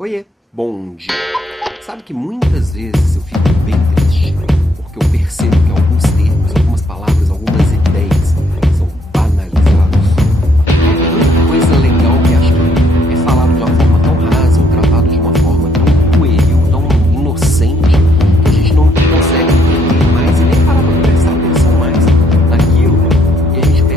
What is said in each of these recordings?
Oiê, bom dia. Sabe que muitas vezes eu fico bem triste porque eu percebo que alguns termos,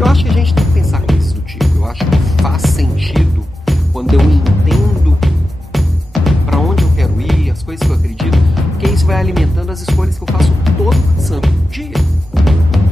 Eu acho que a gente tem que pensar com isso do tipo. Eu acho que faz sentido quando eu entendo para onde eu quero ir, as coisas que eu acredito, porque isso vai alimentando as escolhas que eu faço todo santo dia.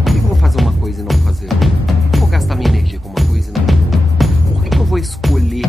Por que eu vou fazer uma coisa e não fazer outra? Por que eu vou gastar minha energia com uma coisa e não com outra? Por que eu vou escolher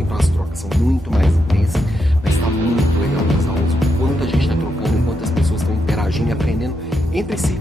então as trocas são muito mais intensas, mas está muito legal nas aulas, o quanto a gente está trocando, o quanto as pessoas estão interagindo e aprendendo entre si.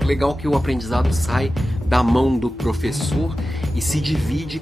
É legal que o aprendizado sai da mão do professor e se divide,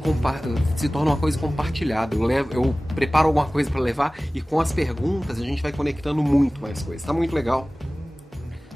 se torna uma coisa compartilhada. Eu, levo, eu preparo alguma coisa para levar e com as perguntas a gente vai conectando muito mais coisas. Tá muito legal.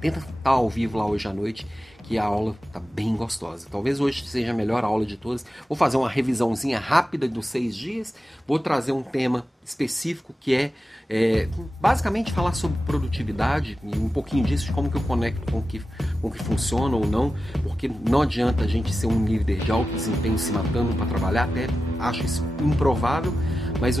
Tenta estar ao vivo lá hoje à noite, que a aula tá bem gostosa. Talvez hoje seja a melhor aula de todas. Vou fazer uma revisãozinha rápida dos seis dias. Vou trazer um tema específico que é, é, basicamente falar sobre produtividade e um pouquinho disso de como que eu conecto com o que, com que funciona ou não, porque não adianta a gente ser um líder de alto desempenho se matando para trabalhar, até acho isso improvável, mas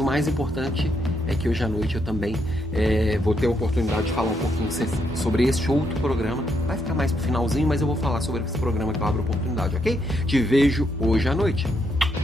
o mais importante é que hoje à noite eu também é, vou ter a oportunidade de falar um pouquinho sobre este outro programa. Vai ficar mais pro finalzinho, mas eu vou falar sobre esse programa que eu abro oportunidade, ok? Te vejo hoje à noite.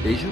Beijo